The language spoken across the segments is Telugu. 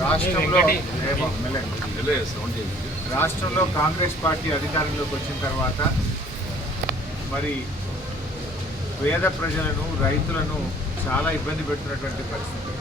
రాష్ట్రంలో రాష్ట్రంలో కాంగ్రెస్ పార్టీ అధికారంలోకి వచ్చిన తర్వాత మరి పేద ప్రజలను రైతులను చాలా ఇబ్బంది పెడుతున్నటువంటి పరిస్థితి.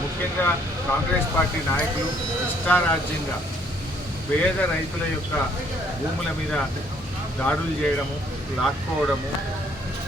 ముఖ్యంగా కాంగ్రెస్ పార్టీ నాయకులు ఇష్టారాజ్యంగా పేద రైతుల యొక్క భూముల మీద దాడులు చేయడము లాక్కోవడము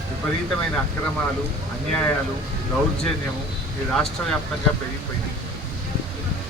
విపరీతమైన అక్రమాలు అన్యాయాలు దౌర్జన్యము ఈ రాష్ట్ర వ్యాప్తంగా పెరిగిపోయింది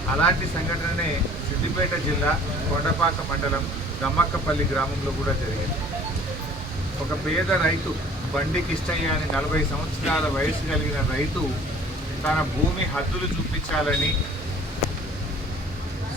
అలాంటి సంఘటననే సిద్దిపేట జిల్లా కొండపాక మండలం దమ్మక్కపల్లి గ్రామంలో కూడా జరిగింది. ఒక పేద రైతు బండి కిష్టయ్య అని నలభై సంవత్సరాల వయసు కలిగిన రైతు తన భూమి హద్దులు చూపించాలని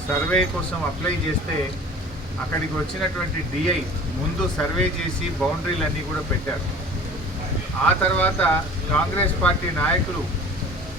సర్వే కోసం అప్లై చేస్తే అక్కడికి వచ్చినటువంటి డిఐ ముందు సర్వే చేసి బౌండరీలన్నీ కూడా పెట్టారు ఆ తర్వాత కాంగ్రెస్ పార్టీ నాయకులు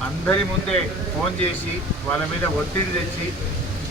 అందరి ముందే ఫోన్ చేసి వాళ్ళ మీద ఒత్తిడి తెచ్చి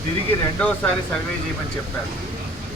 తిరిగి రెండవసారి సర్వే చేయమని చెప్పారు.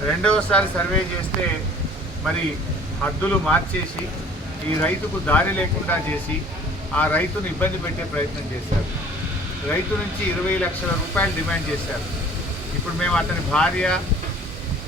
రెండవసారి సర్వే చేస్తే మరి హద్దులు మార్చేసి ఈ రైతుకు దారి లేకుండా చేసి ఆ రైతును ఇబ్బంది పెట్టే ప్రయత్నం చేశారు. రైతు నుంచి ఇరవై లక్షల రూపాయలు డిమాండ్ చేశారు. ఇప్పుడు మేము అతని భార్య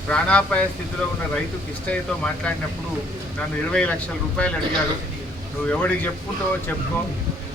ప్రాణాపాయ స్థితిలో ఉన్న రైతు కిష్టయ్యతో మాట్లాడినప్పుడు నన్ను ఇరవై లక్షల రూపాయలు అడిగారు. నువ్వు ఎవడికి చెప్పుకుంటావో చెప్పుకో.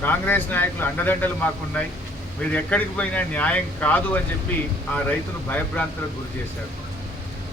కాంగ్రెస్ నాయకులు అండదండలు మాకున్నాయి. మీరు ఎక్కడికి పోయినా న్యాయం కాదు అని చెప్పి ఆ రైతును భయభ్రాంతులకు గురి చేశారు.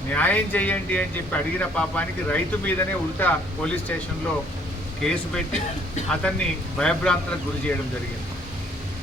న్యాయం చేయండి అని చెప్పి అడిగిన పాపానికి రైతు మీదనే ఉల్టా పోలీస్ స్టేషన్లో కేసు పెట్టి అతన్ని భయభ్రాంతులకు గురి చేయడం జరిగింది.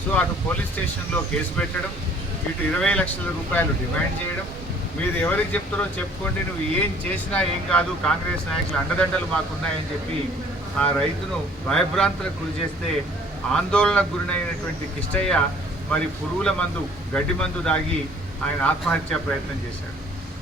సో అటు పోలీస్ స్టేషన్లో కేసు పెట్టడం ఇటు ఇరవై లక్షల రూపాయలు డిమాండ్ చేయడం మీరు ఎవరికి చెప్తారో చెప్పుకోండి. నువ్వు ఏం చేసినా ఏం కాదు. కాంగ్రెస్ నాయకులు అండదండలు మాకున్నాయని చెప్పి ఆ రైతును భయభ్రాంతులకు గురి చేస్తే ఆందోళనకు గురినైనటువంటి కిష్టయ్య మరి పురుగుల మందు గడ్డి మందు దాగి ఆయన ఆత్మహత్య ప్రయత్నం చేశాడు.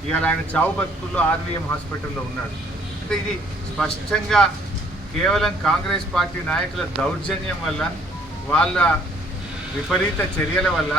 ఇవాళ ఆయన చావు బతుకుల్లో ఆర్వీఎం హాస్పిటల్లో ఉన్నాడు. అంటే ఇది స్పష్టంగా కేవలం కాంగ్రెస్ పార్టీ నాయకుల దౌర్జన్యం వల్ల వాళ్ళ విపరీత చర్యల వల్ల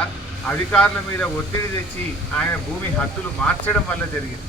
అధికారుల మీద ఒత్తిడి తెచ్చి ఆయన భూమి హద్దులు మార్చడం వల్ల జరిగింది.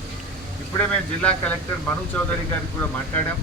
ఇప్పుడే మేము జిల్లా కలెక్టర్ మను చౌదరి గారికి కూడా మాట్లాడాం.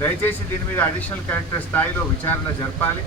దయచేసి దీని మీద అడిషనల్ కలెక్టర్ స్థాయిలో విచారణ జరపాలి.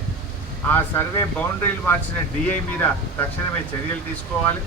ఆ సర్వే బౌండరీలు మార్చిన డిఐ మీద తక్షణమే చర్యలు తీసుకోవాలి.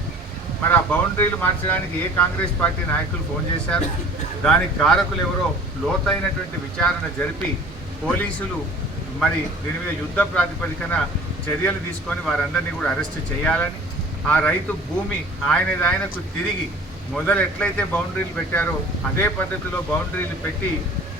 మరి ఆ బౌండరీలు మార్చడానికి ఏ కాంగ్రెస్ పార్టీ నాయకులు ఫోన్ చేశారు? దానికి కారకులు ఎవరో లోతైనటువంటి విచారణ జరిపి పోలీసులు మరి దీని మీద యుద్ధ ప్రాతిపదికన చర్యలు తీసుకొని వారందరినీ కూడా అరెస్ట్ చేయాలని ఆ రైతు భూమి ఆయనది ఆయనకు తిరిగి మొదలు ఎట్లయితే బౌండరీలు పెట్టారో అదే పద్ధతిలో బౌండరీలు పెట్టి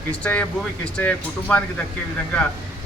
కిష్టయ్య భూమి కిష్టయ్య కుటుంబానికి దక్కే విధంగా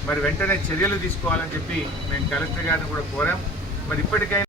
మరి వెంటనే చర్యలు తీసుకోవాలని చెప్పి మేము కలెక్టర్ గారిని కూడా కోరాం. మరి ఇప్పటికైనా